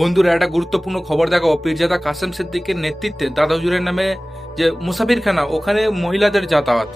বন্ধুরা, একটা গুরুত্বপূর্ণ খবর দেখাবো। পীরজাদা কাসেম সিদ্দিকের নেতৃত্বে দাদা হুজুরের নামে যে মুসাফিরখানা, ওখানে মহিলাদের যাতায়াত।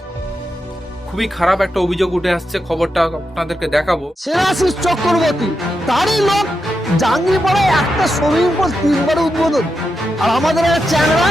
খুবই খারাপ একটা অভিযোগ উঠে আসছে, খবরটা আপনাদেরকে দেখাবো। সেরাশিস চক্রবর্তী, তারই লোক জাঙ্গিপাড়ায় একটা সুইমিং পুল তিনবার উদ্বোধন। আর আমাদের একটা চ্যাংড়া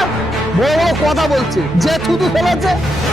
বড় বড় কথা বলছে, যে থুতু ফেলেছে,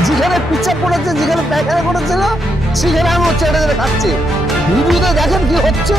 যেখানে পিচ্ছা পড়েছে, যেখানে পায়খানা করেছিল সেখানে আমি চেড়ে খাচ্ছে। ভিডিওতে দেখেন কি হচ্ছে।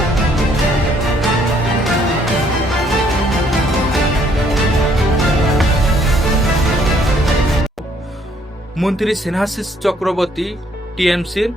মন্ত্রী সেনহাসিস চক্রবর্তী টিএমসির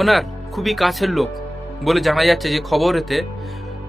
ওনার খুবই কাছের লোক বলে জানা যাচ্ছে যে খবরেতে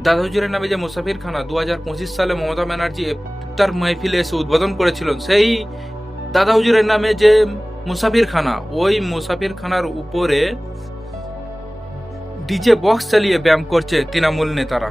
দাদা হুজুরের নামে যে মুসাফিরখানা দু হাজার পঁচিশ সালে মমতা ব্যানার্জি ইফতার মাহফিলে এসে উদ্বোধন করেছিলেন, সেই দাদা হুজুরের নামে যে মুসাফিরখানা, ওই মুসাফিরখানার উপরে ডিজে বক্স চালিয়ে ব্যায়াম করছে তৃণমূল নেতারা।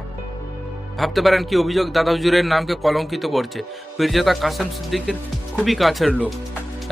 ভাবতে পারেন কি অভিযোগ দাদা হুজুরের নামকে কলঙ্কিত করছে। পীরজাদা কাসেম সিদ্দিকের খুবই কাছের লোক।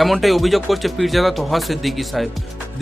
এমনটাই অভিযোগ করছে পীরজাদা তোহা সিদ্দিকী সাহেব।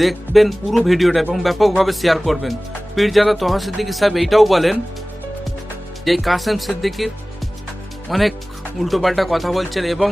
দেখবেন পুরো ভিডিওটা এবং ব্যাপকভাবে শেয়ার করবেন। পীরজাদা তোহা সিদ্দিকী সাহেব এইটাও বলেন যে কাসেম সিদ্দিকির অনেক উল্টোপাল্টা কথা বলছেন এবং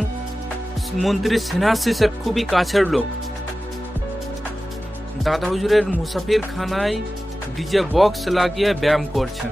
মন্ত্রী সিনহাসিসের খুবই কাছের লোক। দাদা হুজুরের মুসাফির খানায় ডিজে বক্স লাগিয়ে ব্যায়াম করছেন।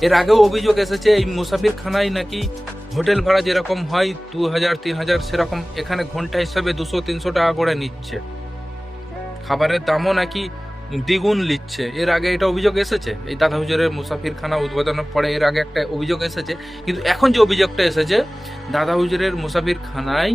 এর আগেও অভিযোগ এসেছে, এই মুসাফির খানায় নাকি হোটেল ভাড়া যেরকম হয় দু হাজার তিন হাজার সেরকম। এখানে ঘণ্টা হিসাবে দুশো, তিনশো টাকা করে নিচ্ছে। খাবারের দামও নাকি দ্বিগুণ নিচ্ছে। এর আগে এটা অভিযোগ এসেছে। এই দাদা হুজুরের মুসাফির খানা উদ্বোধনের পরে এর আগে একটা অভিযোগ এসেছে। কিন্তু এখন যে অভিযোগটা এসেছে, দাদা হুজুরের মুসাফির খানায়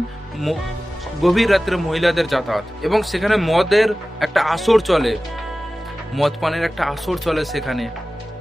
গভীর রাত্রে মহিলাদের যাতায়াত এবং সেখানে মদের একটা আসর চলে। মদ পানের একটা আসর চলে সেখানে।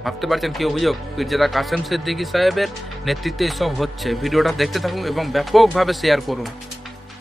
ভাবতে পারছেন কি অভিযোগ? পীরজাদা কাসেম সিদ্দিকী সাহেবের নেতৃত্বে এইসব হচ্ছে। ভিডিওটা দেখতে থাকুন এবং ব্যাপকভাবে শেয়ার করুন।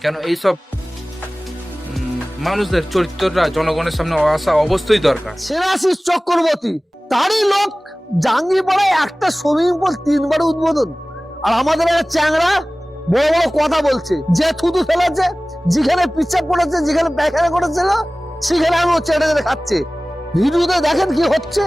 কেন এইসব মানুষদের চরিত্ররা জনগণের সামনে আসা অবশ্যই দরকার। সেরাশিস চক্রবর্তী, তারই লোক জাঙ্গি জাঙ্গিপাড়ায় একটা সুইমিং পুল তিনবার উদ্বোধন। আর আমাদের একটা চ্যাংড়া বড় বড় কথা বলছে, যে থুতু ফেলেছে, যেখানে পিচ্ছা পড়েছে, যেখানে পায়খানা করেছিল, সেখানে আমি চেড়ে চেড়ে খাচ্ছে। ভিডিওতে দেখেন কি হচ্ছে?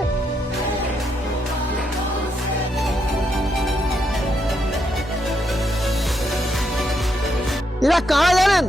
এরা কারা জানেন?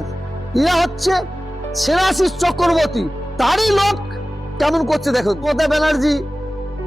এরা হচ্ছে সেরাশিস চক্রবর্তী। তারই লোক কেমন করছে দেখো? মমতা ব্যানার্জি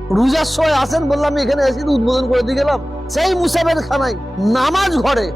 রোজার সময় আসেন বললাম, এখানে এসে উদ্বোধন করে দিয়ে গেলাম। সেই মুসাফের খানায় নামাজ ঘরে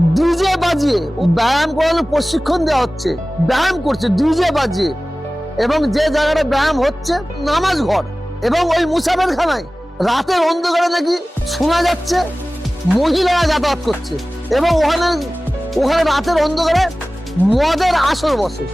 ডিজে বাজিয়ে ব্যায়াম করানোর প্রশিক্ষণ দেওয়া হচ্ছে। ব্যায়াম করছে, ডিজে বাজিয়ে। এবং যে জায়গাটা ব্যায়াম হচ্ছে, নামাজ ঘর। এবং ওই মুসাফের খানায় রাতের অন্ধকারে নাকি শোনা যাচ্ছে, মহিলারা যাতায়াত করছে। এবং ওখানে ওখানে রাতের অন্ধকারে মদের আসর বসে।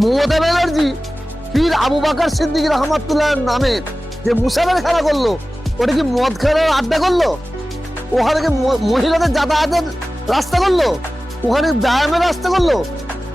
মমতা ব্যানার্জি, পীর আবু বাকার সিদ্দিক রহমাতুল্লাহ নামে যে মুসাফের খেলা করল, ওটা কি মদ খেলার আড্ডা করল? ওখানে কি মহিলাদের যাতায়াতের রাস্তা করল? ওখানে ব্যায়ামের রাস্তা করল?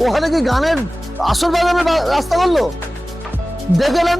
ওখানে কি গানের আসর বাজানোর রাস্তা করল? দেখলেন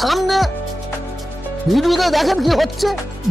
সামনে ভিডিওতে দেখেন কি হচ্ছে।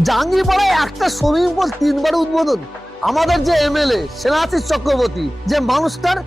জাঙ্গিপাড়ায় একটা সুইমিং পুল তিনবার উদ্বোধন। আমাদের যে এমএলএ সেনাশিস চক্রবর্তী, যে মানুষটার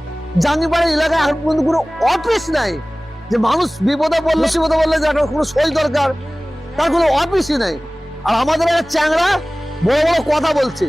জাঙ্গিপাড়া এলাকায় এখন পর্যন্ত কোনো অফিস নাই। যে মানুষ বিপদে পড়লে মুসিবতে বললে যে একটা কোনো সই দরকার, তার কোনো অফিসই নাই। আর আমাদের একটা চ্যাংড়া বড় বড় কথা বলছে।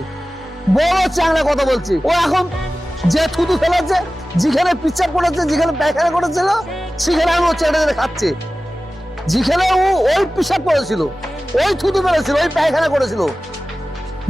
বড় চ্যাংড়া কথা বলছে। ও এখন যে থুতু ফেলেছে, যেখানে পিচ্ছা করেছে, যেখানে পায়খানা করেছিল, সেখানে আমি ও চেড়ে খাচ্ছে যেখানে ও ওই পিসাব করেছিল, ওই থুতু মেরেছিল, ওই পায়খানা করেছিল।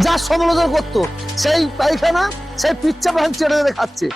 যা সমালোচনা করতো সেই পায়খানা, সেই পিচ্ছা পায়খানা চেড়ে খাচ্ছে।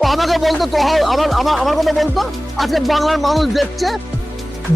ও আমাকে বলতো তো আমার আমার আমার কথা বলতো? আজকে বাংলার মানুষ দেখছে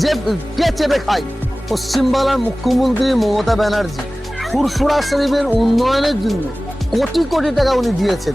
যে কে চেপে খায়। পশ্চিমবাংলার মুখ্যমন্ত্রী মমতা ব্যানার্জি, ফুরফুরা শরীফের উন্নয়নের জন্য কোটি কোটি টাকা উনি দিয়েছেন।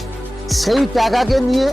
সেই টাকাকে নিয়ে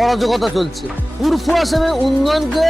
অরাজকতা চলছে। ফুরফুরা শরীফের উন্নয়নকে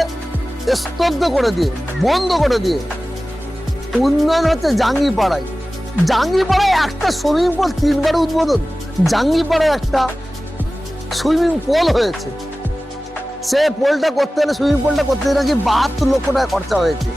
স্তব্ধ করে দিয়ে, বন্ধ করে দিয়ে, উন্নয়ন হচ্ছে জাঙ্গিপাড়ায়। জাঙ্গিপাড়ায় একটা সুইমিং পুল তিনবার উদ্বোধন। জাঙ্গিপাড়ায় একটা সুইমিং পুল হয়েছে। সে পোলটা করতে হলে সুইমিং পুলটা করতে গেলে নাকি বাহাত্তর লক্ষ টাকা খরচা হয়েছে।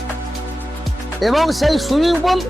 এবং সেই সুইমিং পুল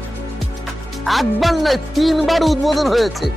একবার নয়, তিনবার উদ্বোধন হয়েছে।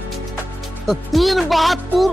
তো তিন বাহাত্তর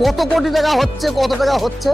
কত কোটি টাকা হচ্ছে, কত টাকা হচ্ছে?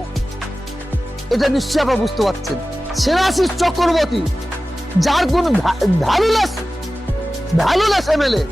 এটা নিশ্চয়ই আপনারা বুঝতে পারছেন। সেনাশিস চক্রবর্তী, যার কোন ভ্যালুলেস ভ্যালুলেস এমএলএ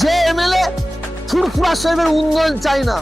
যে এমএলএ ফুরফুরা শরীফের উন্নয়ন চাই না,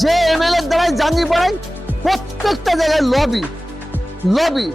যে এমএলএ দ্বারাই জাঙ্গি পড়াই প্রত্যেকটা জায়গায় লবি লবি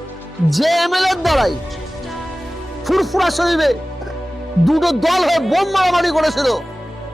যে এমএলএ দ্বারাই ফুরফুরা শরীফে দুটো দল হয়ে বোম মারামারি করেছিল,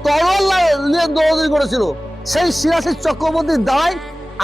তরল নিয়ে দৌড়াদৌড়ি করেছিল, সেই সিরাসির চক্রবর্তীর দ্বারাই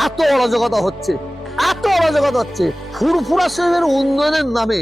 এত অরাজকতা হচ্ছে, এত অরাজকতা হচ্ছে। ফুরফুরা শরীফের উন্নয়নের নামে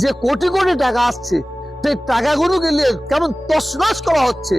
যে কোটি কোটি টাকা আসছে সেই টাকাগুলোকে নিয়ে কেমন তসনস করা হচ্ছে।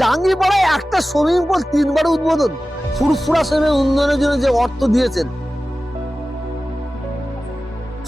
জাঙ্গিপাড়ায় একটা সুইমিং পুল তিনবার উদ্বোধন। ফুরফুরা শরীফের উন্নয়নের জন্য যে অর্থ দিয়েছেন।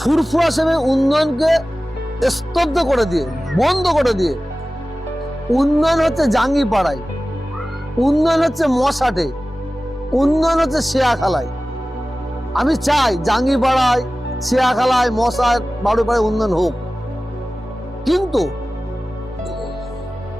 ফুরফুরা শরীফের উন্নয়নকে স্তব্ধ করে দিয়ে, বন্ধ করে দিয়ে। উন্নয়ন হচ্ছে জাঙ্গিপাড়ায়। উন্নয়ন হচ্ছে মশাটে। উন্নয়ন হচ্ছে শেয়াখালায়। আমি চাই জাঙ্গিপাড়ায়, শেয়াখালায়, মশার বাড়িপাড়ায় উন্নয়ন হোক। কিন্তু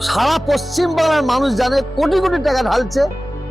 সারা পশ্চিম বাংলার মানুষ জানে কোটি কোটি টাকা ঢালছে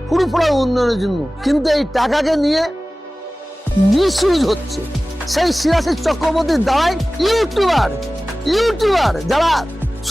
ফুরফুরা উন্নয়নের জন্য। কিন্তু এই টাকাকে নিয়ে মিসইউজ হচ্ছে। সেই সিরাসির চক্রবর্তীর দ্বারাই ইউটিউবার ইউটিউবার যারা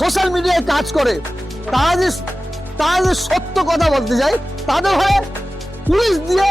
সোশ্যাল মিডিয়ায় কাজ করে, তারা যে তারা যে সত্য কথা বলতে যায় তাদের হয়ে পুলিশ দিয়ে,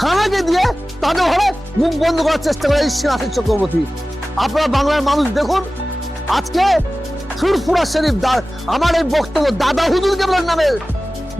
থানাকে দিয়ে তাদের হয়ে মুখ বন্ধ করার চেষ্টা করে এই সিরাসির চক্রবর্তী। আপনারা বাংলার মানুষ দেখুন আজকে ফুরফুরা শরীফ আমার এই বক্তব্য দাদা হুজুর কেবলের নামে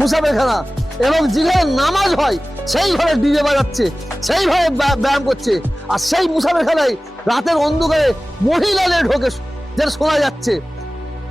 মুসাফেরখানা। এবং যেখানে নামাজ হয় সেই ঘরে ডিজে বাজাচ্ছে সেই ঘরে ব্যায়াম করছে। আর সেই মুসাফেরখানায় রাতের অন্ধকারে মহিলাদের ঢোকে যেটা শোনা যাচ্ছে।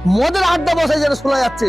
মদের আড্ডা বসে যেন শোনা যাচ্ছে।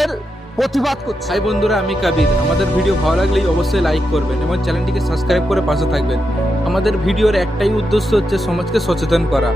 এর প্রতিবাদ করছে। হাই বন্ধুরা, আমি কাবির। আমাদের ভিডিও ভালো লাগলেই অবশ্যই লাইক করবেন এবং চ্যানেলটিকে সাবস্ক্রাইব করে পাশে থাকবেন। আমাদের ভিডিওর একটাই উদ্দেশ্য হচ্ছে সমাজকে সচেতন করা।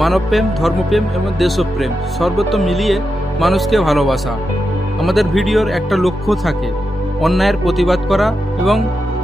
মানবপ্রেম, ধর্মপ্রেম এবং দেশপ্রেম সর্বত্র মিলিয়ে মানুষকে ভালোবাসা। আমাদের ভিডিওর একটা লক্ষ্য থাকে, অন্যায়ের প্রতিবাদ করা এবং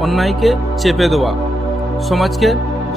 অন্যায়কে চেপে দেওয়া। সমাজকে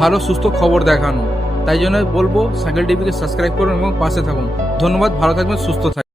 ভালো, সুস্থ খবর দেখানো। তাই জন্য বলব সাইকেল টিভিকে সাবস্ক্রাইব করুন এবং পাশে থাকুন। ধন্যবাদ, ভালো থাকবেন, সুস্থ থাকবেন।